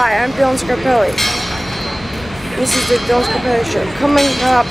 Hi, I'm Dylan Scarpelli. This is the Dylan Scarpelli Show. Coming up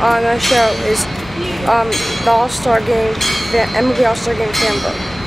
on our show is um, the All-Star Game, MLB All-Star Game Fanbook.